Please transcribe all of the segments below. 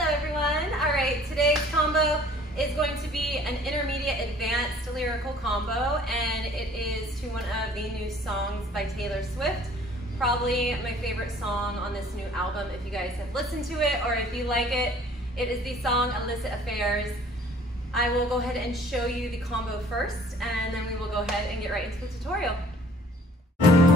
Hello everyone. All right, today's combo is going to be an intermediate advanced lyrical combo and it is to one of the new songs by Taylor Swift. Probably my favorite song on this new album if you guys have listened to it or if you like it. It is the song Illicit Affairs. I will go ahead and show you the combo first and then we will go ahead and get right into the tutorial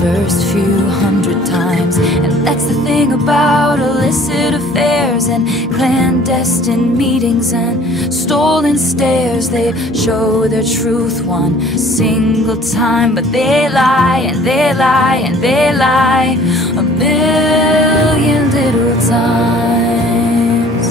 first few hundred times. And that's the thing about illicit affairs And clandestine meetings and stolen stares. They show their truth one single time But they lie and they lie and they lie A million little times.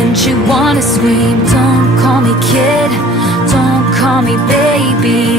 And you wanna scream, don't call me kid Don't call me baby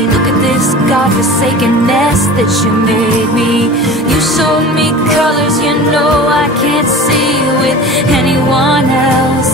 godforsaken nest that you made me. You showed me colors you know I can't see with anyone else.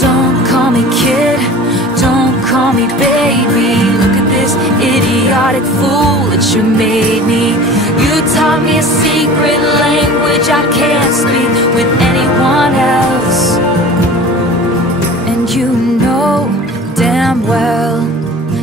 Don't call me kid, don't call me baby. Look at this idiotic fool that you made me. You taught me a secret language I can't speak with anyone else. And you know damn well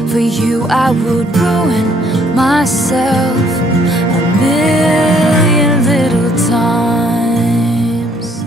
for you I would ruin myself a million little times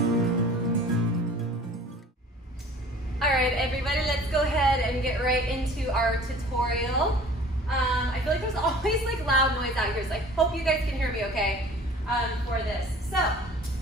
Alright everybody, let's go ahead and get right into our tutorial. Um, I feel like there's always like loud noise out here, so I hope you guys can hear me okay um, for this. So,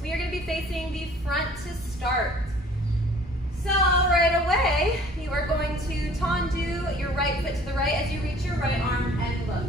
we are going to be facing the front to start. So right away, you are going to tendu your right foot to the right as you reach your right arm and look.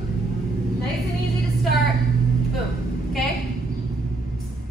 Nice and easy to start. Boom. Okay?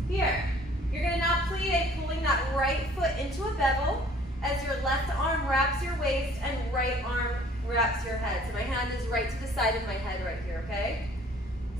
Here. You're going to now plie, pulling that right foot into a bevel as your left arm wraps your waist and right arm wraps your head. So my hand is right to the side of my head right here, okay?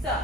So,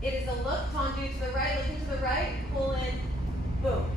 it is a look, tendu to the right, looking to the right, pull in, boom.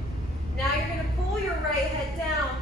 Now you're going to pull your right head down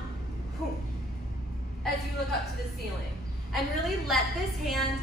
as you look up to the ceiling. And really let this hand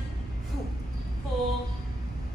pull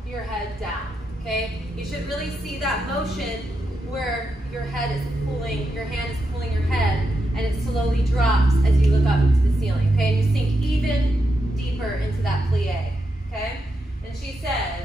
your head down, okay? You should really see that motion where your head is pulling, your hand is pulling your head, and it slowly drops as you look up to the ceiling, okay? And you sink even deeper into that plie, okay? And she says,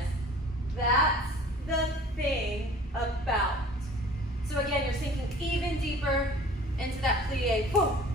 that's the thing about. So again, you're sinking even deeper into that plie. Boom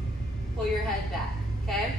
pull your head back, okay?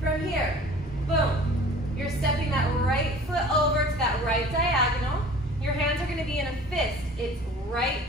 From here, boom. You're stepping that right foot over to that right diagonal. Your hands are gonna be in a fist. It's right,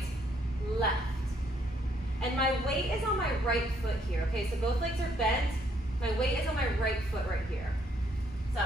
left. And my weight is on my right foot here, okay? So both legs are bent. My weight is on my right foot right here. So,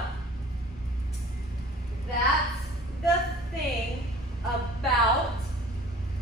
that's the thing about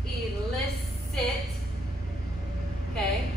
illicit, okay?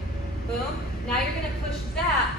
Boom. Now you're going to push back.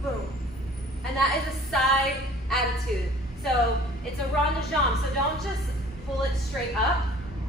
Boom. And that is a side attitude. So it's a rond de jambe. So don't just pull it straight up.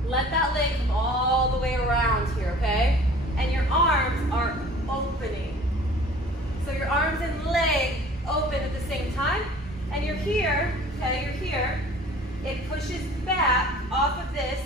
Let that leg come all the way around here, okay? And your arms are opening. So your arms and leg open at the same time. And you're here, okay, you're here. It pushes back off of this,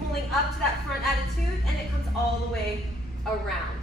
pulling up to that front attitude, and it comes all the way around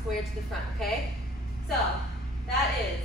square to the front, okay? So, that is,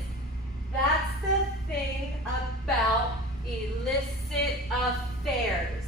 that's the thing about illicit affairs,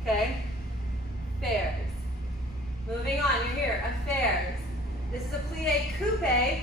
okay? Affairs. Moving on, you're here, affairs. This is a plie coupe,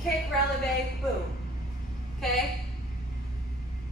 kick, releve, boom, okay?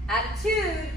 Attitude,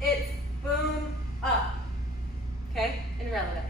it's boom, up, okay, and releve.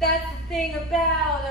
That's the thing about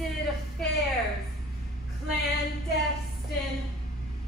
illicit affairs. Clandestine.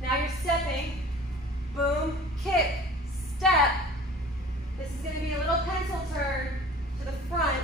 Now you're stepping. Boom, kick, step. This is going to be a little pencil turn to the front.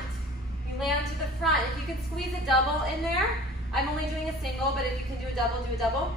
You land to the front. If you can squeeze a double in there, I'm only doing a single, but if you can do a double, do a double.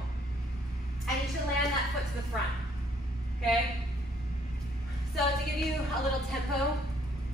And you should land that foot to the front. Okay? So to give you a little tempo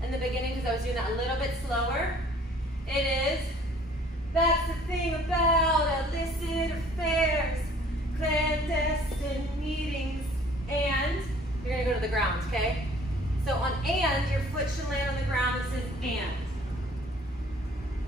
in the beginning, because I was doing that a little bit slower, it is. That's the thing about illicit affairs, clandestine meetings, and you're gonna go to the ground, okay? So on and, your foot should land on the ground. This is and.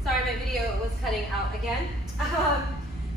Sorry, my video was cutting out again. Um,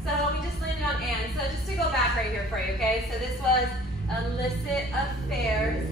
so we just landed on and. So just to go back right here for you, okay? So this was illicit affairs,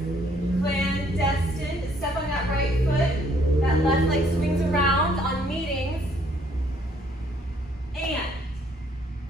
clandestine. Step on that right foot. That left leg swings around on meetings. And.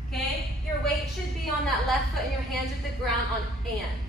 Okay? Your weight should be on that left foot and your hands at the ground on and.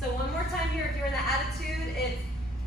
So one more time here, if you're in that attitude, it's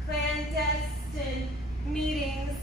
clandestine meetings.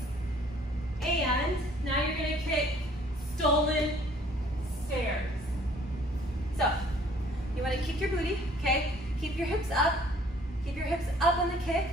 And now you're gonna kick stolen stares. So, you wanna keep your booty, okay? Keep your hips up. Keep your hips up on the kick,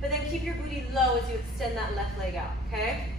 but then keep your booty low as you extend that left leg out, okay?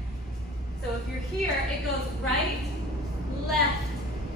So if you're here, it goes right, left,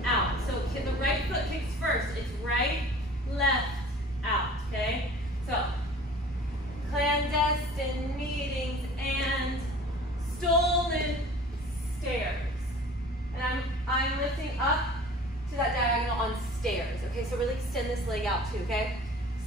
out. So the right foot kicks first. It's right, left, okay? So, clandestine meetings and stolen stares. And I'm, I'm lifting up to that diagonal on stares. Okay, so really extend this leg out too, okay?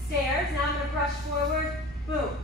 Stares, now I'm gonna brush forward, boom.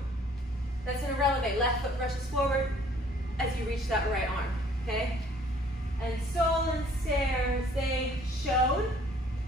That's gonna releve. Left foot brushes forward as you reach that right arm, okay? And stolen stares, they showed.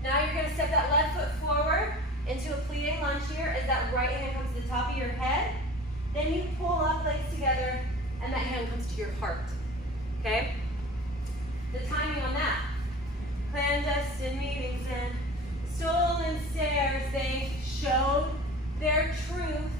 Now you're gonna step that left foot forward into a plie lunge here as that right hand comes to the top of your head. Then you pull up legs together and that hand comes to your heart. Okay? The timing on that. Clandestine meetings and stolen stares, they showed their truth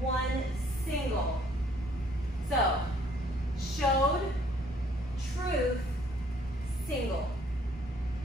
one single. So, showed, truth, single.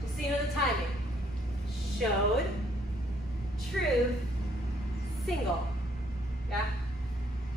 Just so you know the timing. Showed, truth, single. Yeah?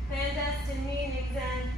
Clandestine and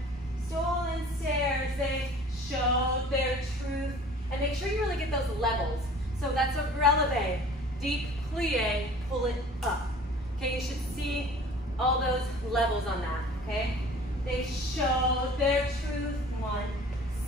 stolen stares, they showed their truth. And make sure you really get those levels. So that's a releve, deep plie, pull it up. Okay, you should see all those levels on that, okay? They showed their truth, one,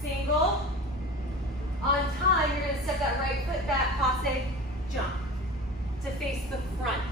single. On time, you're gonna step that right foot back, passe, jump to face the front.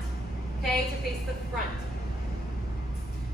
Okay, to face the front.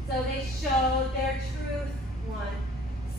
So they show their truth. One,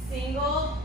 single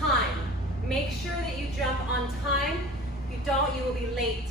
time. Make sure that you jump on time. If you don't, you will be late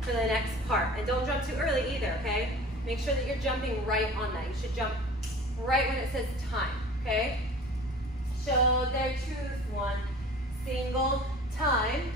for the part. And don't jump too early either, okay? Make sure that you're jumping right on that. You should jump right when it says time, okay? Show their truth. One, single time.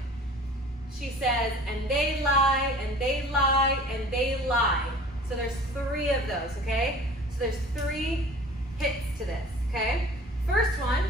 She says, and they lie, and they lie, and they lie. So there's three of those, okay? So there's three hits to this, okay? First one,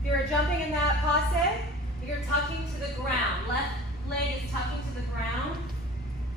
if you're jumping in that passe, you're tucking to the ground. Left leg is tucking to the ground.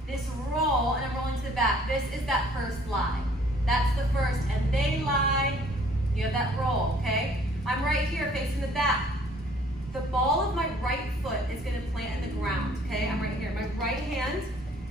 This roll, and I'm rolling to the back. This is that first lie. That's the first, and they lie. You have that roll, okay? I'm right here facing the back. The ball of my right foot is gonna plant in the ground, okay? I'm right here. My right hand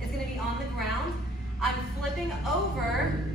is gonna be on the ground. I'm flipping over.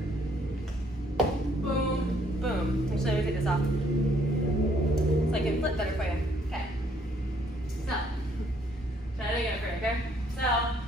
Boom, boom. Actually, let me take this off. So I can flip better for you. Okay. So, try it again for you, okay? So,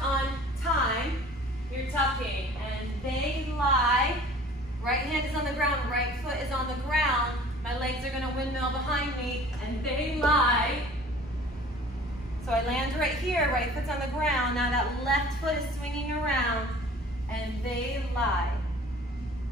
on time. You're tucking, and they lie. Right hand is on the ground, right foot is on the ground. My legs are gonna windmill behind me, and they lie. So I land right here, right foot's on the ground. Now that left foot is swinging around, and they lie.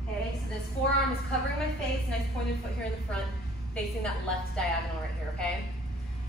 Okay, so this forearm is covering my face, nice pointed foot here in the front, facing that left diagonal right here, okay?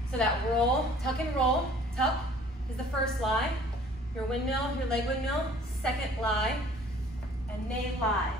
So that roll, tuck and roll, tuck is the first lie. Your windmill, your leg windmill, second lie, and they lie.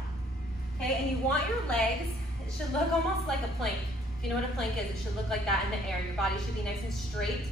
Okay, and you want your legs, it should look almost like a plank. If you know what a plank is, it should look like that in the air. Your body should be nice and straight,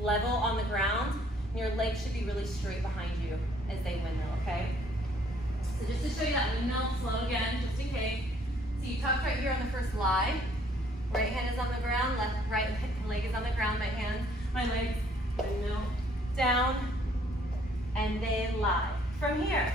level on the ground, and your legs should be really straight behind you as they windmill, okay? So just to show you that windmill, slow again, just in case. So you tuck right here on the first lie. Right hand is on the ground, left, right leg is on the ground, my hand, my legs, windmill, down, and they lie. From here,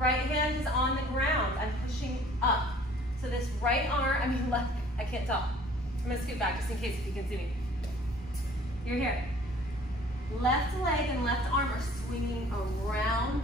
Right hand is on the ground. I'm pushing up. So this right arm, I mean left, I can't talk. I'm gonna scoot back just in case if you can see me. You're here. Left leg and left arm are swinging around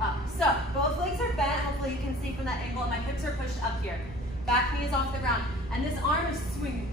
up. So both legs are bent. Hopefully you can see from that angle. My hips are pushed up here. Back knee is off the ground. And this arm is swinging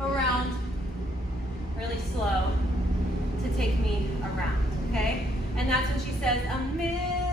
around really slow to take me around, okay? And that's when she says a million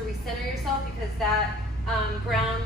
to recenter yourself because that um, ground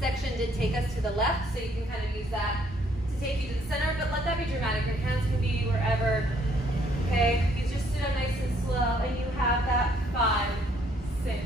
section did take us to the left, so you can kind of use that to take you to the center, but let that be dramatic. Your hands can be wherever, okay? You just sit up nice and slow, and you have that five, six,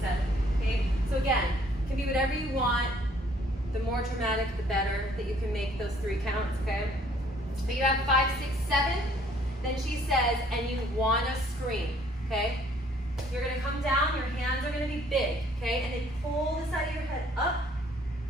seven, okay? So again, can be whatever you want. The more dramatic, the better that you can make those three counts, okay? But you have five, six, seven. Then she says, and you want to scream, okay? You're going to come down, your hands are going to be big, okay? And then pull the side of your head up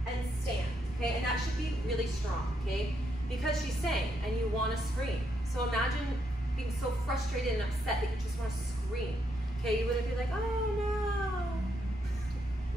and stand, okay? And that should be really strong, okay? Because she's saying, and you want to scream. So imagine being so frustrated and upset that you just want to scream, okay? You wouldn't be like, oh no.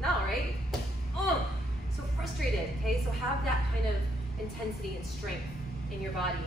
No, right? Oh, so frustrated, okay? So have that kind of intensity and strength in your body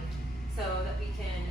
so that we can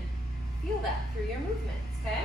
feel that through your movements, okay?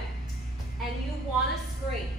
And you want to scream.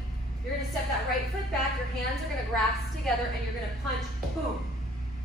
You're going to step that right foot back, your hands are going to grasp together, and you're going to punch, boom,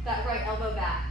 that right elbow back,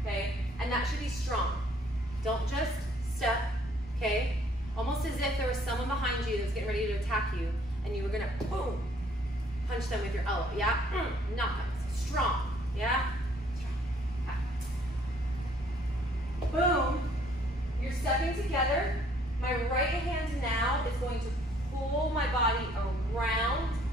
okay? And that should be strong. Don't just step, okay? Almost as if there was someone behind you that's getting ready to attack you, and you were going to, boom, punch them with your elbow, yeah? Mm, not them. Strong, yeah? Boom. You're stepping together. My right hand now is going to pull my body around.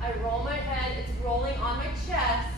I roll my head. It's rolling on my chest.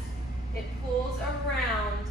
It pulls around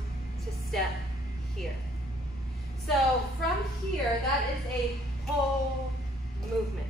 to step here. So from here, that is a whole movement.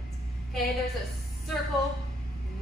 Okay, there's a circle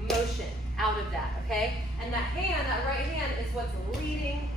motion out of that, okay? And that hand, that right hand, is what's leading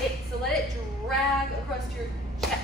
it. So let it drag across your chest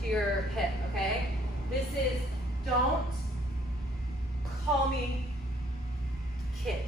to your hip, okay? This is don't call me kid.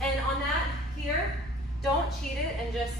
And on that here, don't cheat it and just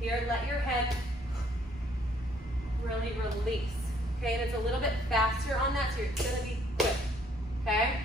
here, let your head really release. Okay, and it's a little bit faster on that, so you're gonna be quick. Okay?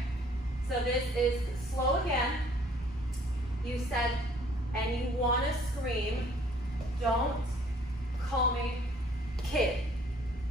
So this is slow again. You said, and you wanna scream, don't call me kid.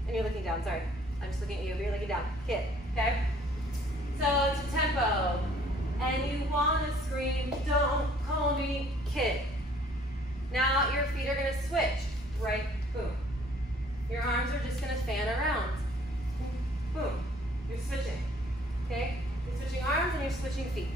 And you're looking down, sorry. I'm just looking at you, but you're looking down. Kid, okay? So to tempo. And you wanna scream, don't call me kid. Now your feet are gonna switch. Right, boom. Your arms are just gonna fan around. Boom. You're switching. Okay? You're switching arms and you're switching feet.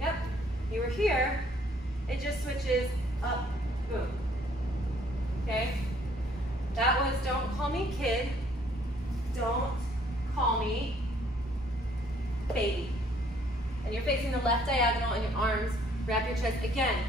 Yep. You were here, it just switches up, boom. Okay? That was don't call me kid. Don't call me baby. And you're facing the left diagonal and your arms your again.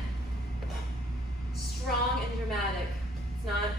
Strong and dramatic. It's not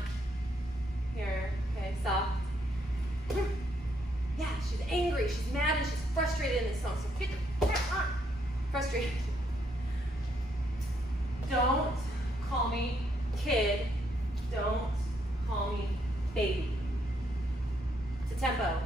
here, okay, soft. Yeah, she's angry, she's mad, and she's frustrated in this song. So get the on. Frustrated. Don't call me kid. Don't call me baby. It's a tempo.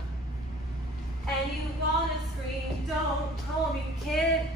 And you wanna scream, don't call me kid.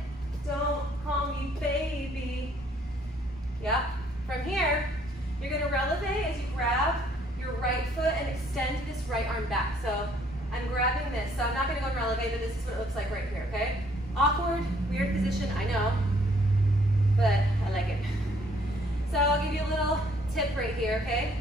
Don't call me baby. Yeah. From here, you're gonna releve as you grab your right foot and extend this right arm back. So I'm grabbing this. So I'm not gonna go in releve, but this is what it looks like right here, okay? Awkward, weird position, I know, but I like it. So I'll give you a little tip right here, okay?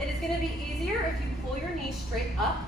It is gonna be easier if you pull your knee straight up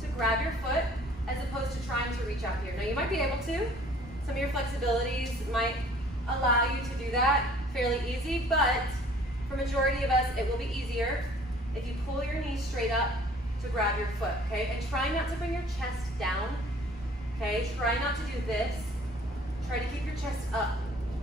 to grab your foot as opposed to trying to reach out here. Now you might be able to, Flexibilities might allow you to do that fairly easy, but for majority of us, it will be easier if you pull your knees straight up to grab your foot, okay? And try not to bring your chest down, okay? Try not to do this. Try to keep your chest up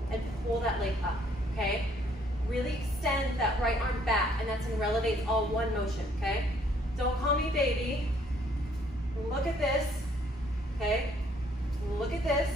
and pull that leg up, okay? Really extend that right arm back, and that's in Relevates all one motion, okay? Don't call me baby. Look at this, okay? Look at this.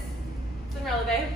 In Releve.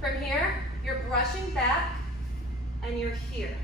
From here, you're brushing back, and you're here.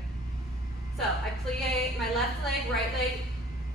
So I plie my left leg, right leg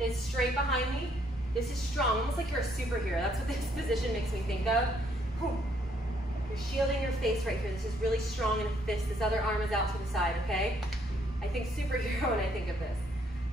is straight behind me. This is strong, almost like you're a superhero. That's what this position makes me think of. You're shielding your face right here. This is really strong in a fist. This other arm is out to the side, okay? I think superhero when I think of this.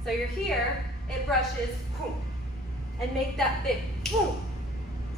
So you're here, it brushes, and make that big,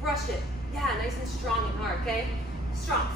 brush it. Yeah, nice and strong and hard, okay? Strong,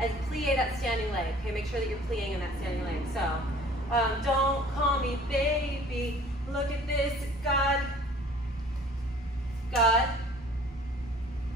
and plie that standing leg. Okay, make sure that you're plieing in that standing leg. So, um, don't call me baby. Look at this, God. God.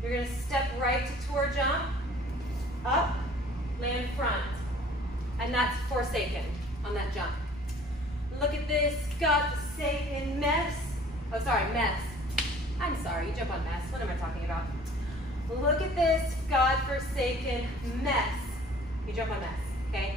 You're gonna step right to tour jump, up, land front. And that's forsaken on that jump. Look at this, God forsaken mess. Oh, sorry, mess. I'm sorry, you jump on mess. What am I talking about? Look at this God-forsaken mess. You jump on mess, okay?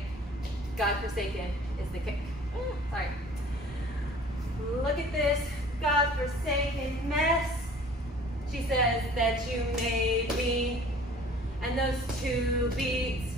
God-forsaken is the kick. Oh, sorry. Look at this God-forsaken mess. She says that you made me. And those two beats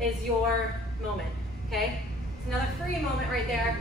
is your moment, okay? It's another free moment right there.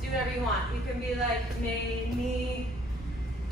do whatever you want. You can be like, made me,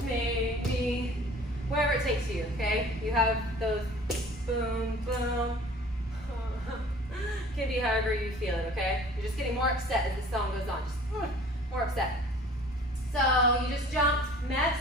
made me, wherever it takes you, okay? You have those boom, boom. Can be however you feel it, okay? You're just getting more upset as the song goes on. Just uh, more upset. So you just jumped, mess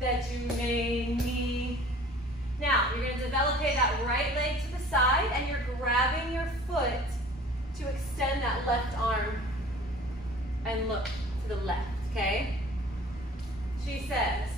that you made me. Now, you're gonna develop that right leg to the side and you're grabbing your foot to extend that left arm and look to the left, okay? She says,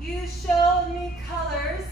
you showed me colors.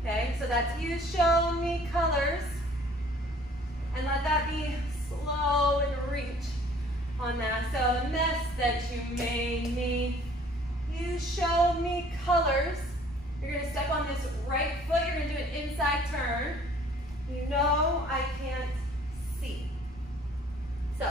Okay, so that's you showed me colors. And let that be slow and reach on that. So the mess that you made me. You showed me colors. You're to step on this right foot. You're to do an inside turn. You know I can't see. So,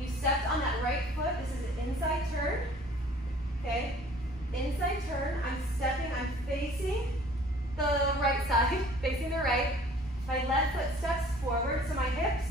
you stepped on that right foot. This is an inside turn okay? Inside turn, I'm stepping, I'm facing the right side, facing the right. My left foot steps forward, so my hips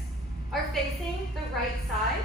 are facing the right side.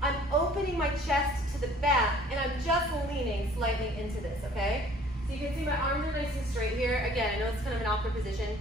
I'm opening my chest to the back, and I'm just leaning slightly into this, okay? So you can see my arms are nice and straight here. Again, I know it's kind of an awkward position,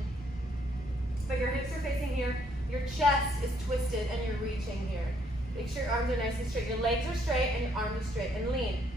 but your hips are facing here, your chest is twisted, and you're reaching here. Make sure your arms are nice and straight. Your legs are straight, and your arms are straight, and lean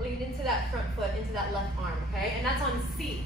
lead into that front foot, into that left arm, okay? And that's on C.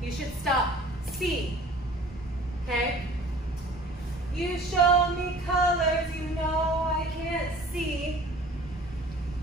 You should stop. C. Okay? You show me colors you know I can't see.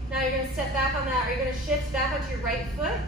Now you're to step back on that, or you're going to shift back onto your right foot.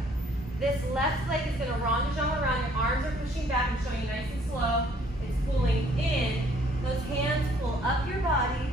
This left leg is going to rond-de-jambe around. Your arms are pushing back. I'm showing you nice and slow. It's pulling in. Those hands pull up your body,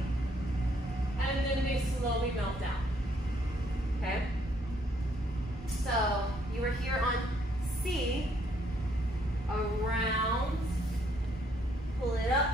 and then they slowly melt down. Okay? So you were here on C, around, pull it up,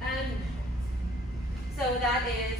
and so that is,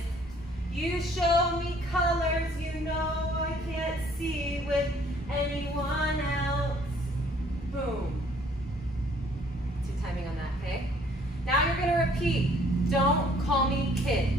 you show me colors you know I can't see with anyone else. Boom. Two timing on that, okay? Now you're gonna repeat, don't call me kid.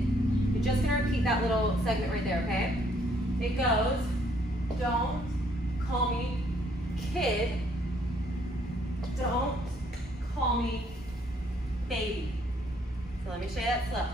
You're just gonna repeat that little segment right there, okay? It goes, don't call me kid. Don't call me baby. So let me show you that slow.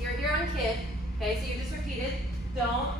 You're here on kid. Okay, so you just repeated, don't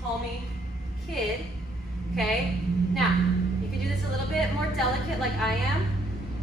call me kid. Okay, now you can do this a little bit more delicate like I am.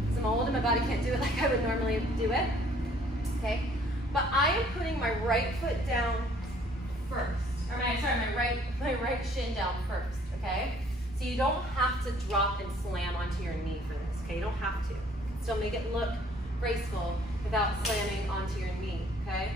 Because I'm old and my body can't do it like I would normally do it. Okay, but I am putting my right foot down first or my, sorry, my right, my right shin down first, okay? So you don't have to drop and slam onto your knee for this, okay? You don't have to. Still make it look graceful without slamming onto your knee, okay?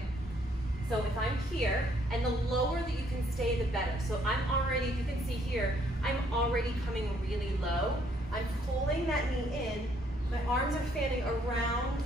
So if I'm here, and the lower that you can stay, the better. So I'm already, if you can see here, I'm already coming really low. I'm pulling that knee in. My arms are fanning around,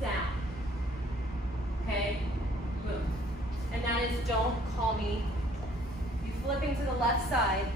down. Okay? Move. And that is don't call me. You flipping to the left side,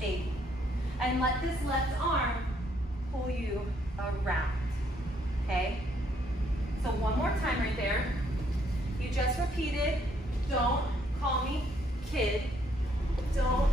eight. And let this left arm pull you around. Okay? So one more time right there. You just repeated, don't call me kid. Don't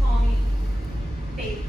call me baby.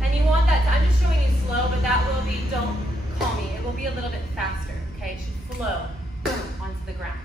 And you want that, I'm just showing you slow, but that will be don't call me. It will be a little bit faster, okay? It should flow onto the ground?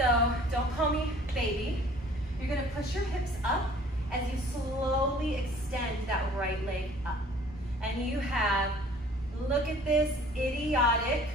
So don't call me baby. You're gonna push your hips up as you slowly extend that right leg up. And you have, look at this, idiotic.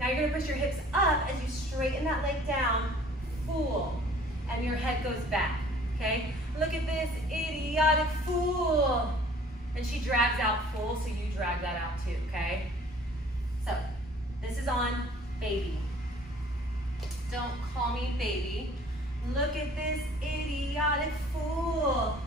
Now you're gonna push your hips up as you straighten that leg down, fool. And your head goes back, okay? Look at this, idiotic fool. And she drags out fool, so you drag that out too, okay? So, this is on baby. Don't call me baby. Look at this idiotic fool.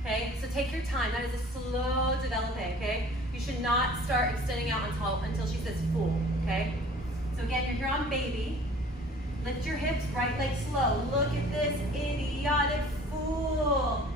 Okay, so take your time. That is a slow developing, okay? You should not start extending out until, until she says fool, okay? So again, you're here on baby. Lift your hips, right leg slow. Look at this idiotic fool.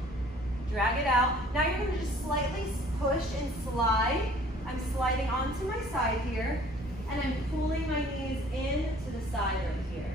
Drag it out. Now you're gonna just slightly push and slide. I'm sliding onto my side here, and I'm pulling my knees in side right here.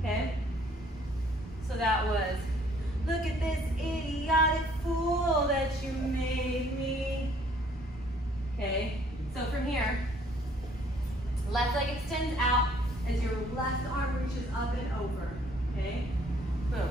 Okay? So that was, look at this idiotic fool that you made me. Okay? So from here, left leg extends out as your left arm reaches up and over. Okay? Boom.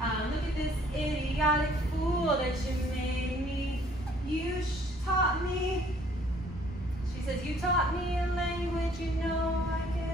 Um, look at this idiotic fool that you made me. You taught me. She says, you taught me a language you know I can't.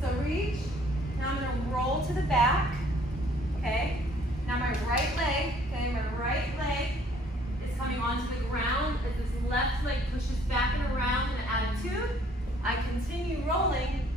So reach. Now I'm going to roll to the back. Okay? Now my right leg, okay, my right leg is coming onto the ground as this left leg pushes back and around in an attitude. I continue rolling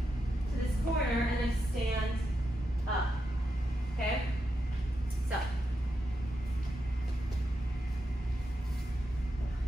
to this corner and I stand up. Okay? So.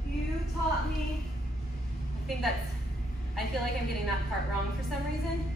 You taught me. I think that's, I feel like I'm getting that part wrong for some reason.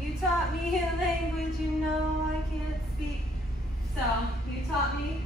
You taught me a language you know I can't speak. So, you taught me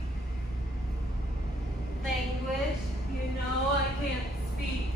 language you know I can't speak.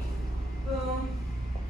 Boom,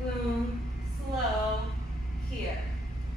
boom, slow, here.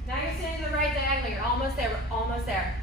Now you're standing the right diagonally. You're almost there. We're almost there.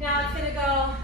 Now it's going to go,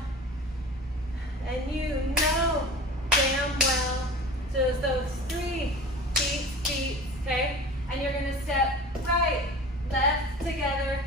and you know damn well, just those three feet, feet, okay? And you're going to step right, left, together.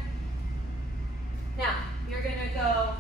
Now, you're going to go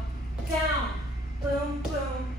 down, boom, boom.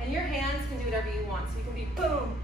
And your hands can do whatever you want. So you can be boom,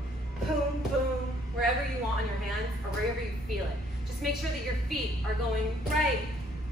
boom, boom, wherever you want on your hands or wherever you feel it. Just make sure that your feet are going right,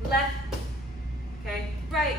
left, okay, right,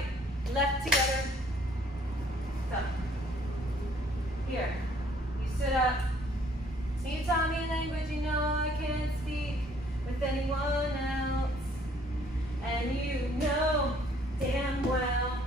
left together. So, here, you sit up. So you taught me a language you know I can't speak with anyone else. And you know damn well.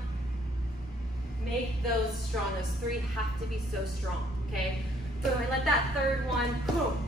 Make those strong. Those three have to be so strong, okay? So and let that third one, boom,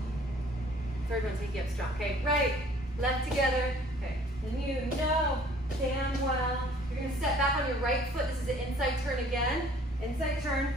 Third one, take you up strong. Okay, right, left together. Okay, and you know damn well. You're gonna step back on your right foot. This is an inside turn again. Inside turn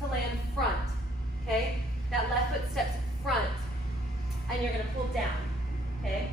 to land front. Okay, that left foot steps front. And you're gonna pull down. Okay,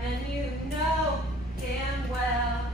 and you know damn well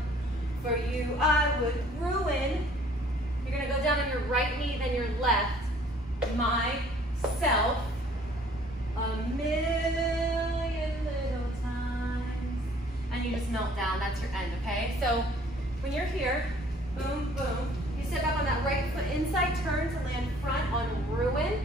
for you I would ruin. You're gonna go down on your right knee, then your left. Myself a million little times. And you just melt down. That's your end, okay? So when you're here, boom, boom, you step back on that right foot, inside turn to land front on ruin.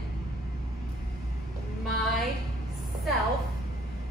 Myself,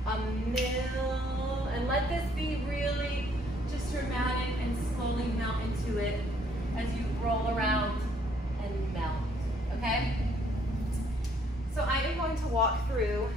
a mill, and let this be really just dramatic and slowly melt into it as you roll around and melt, okay? So I am going to walk through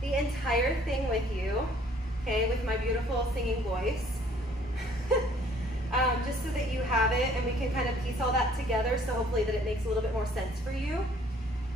the entire thing with you, okay, with my beautiful singing voice, um, just so that you have it and we can kind of piece all that together so hopefully that it makes a little bit more sense for you.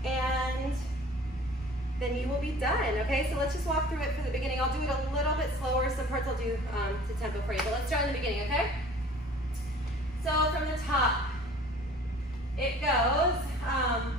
And then you will be done, okay? So let's just walk through it from the beginning. I'll do it a little bit slower. Some parts I'll do um, to tempo for you, but let's start in the beginning, okay? So from the top, it goes, um,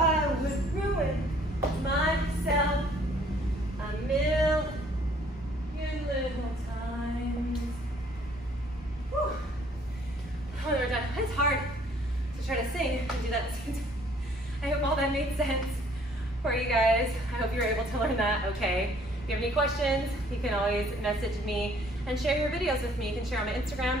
always message me and share your videos with me. You can share on my Instagram.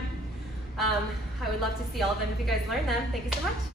Um, I would love to see all of them if you guys learn them. Thank you so much.